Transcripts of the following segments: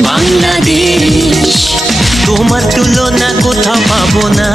বাংলাদেশ, তোমার তুলনা কোথাও পাবো না।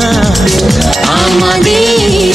আমাদের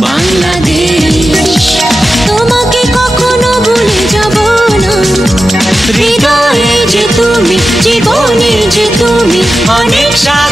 বাংলাদেশ। তোমাকে কখনো ভুলে যাব না। হৃদয়ে যে তুমি, জীবনে যে তুমি, অনেক সাথে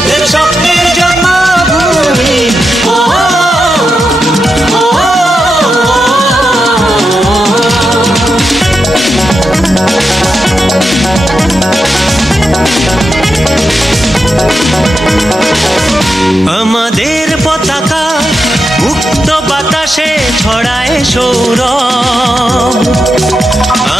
বাতাসে ছড়ায় সৌরভ।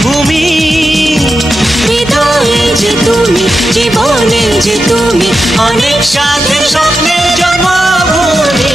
মাতৃভূমি হৃদয়ে যে তুমি জীবনে যে তুমি অনেক সাথে স্বপ্নের জন্মভূমি।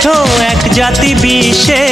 শ্রেষ্ঠ এক জাতি বিশ্বে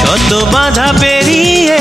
শত বাধা পেরিয়ে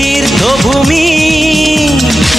তীর্থভূমি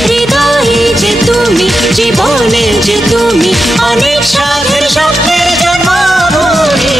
হৃদয়ে যে তুমি জীবনে যে তুমি অনেক সাধের স্বপ্নের জন্মভূমি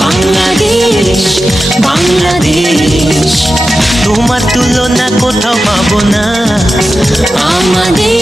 বাংলাদেশ বাংলাদেশ। তোমার তুলনা কোথাও পাবো না। আমাদের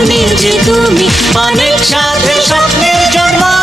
যে তুমি জীবনে যে তুমি অনেক সাথে স্বপ্নের জন্ম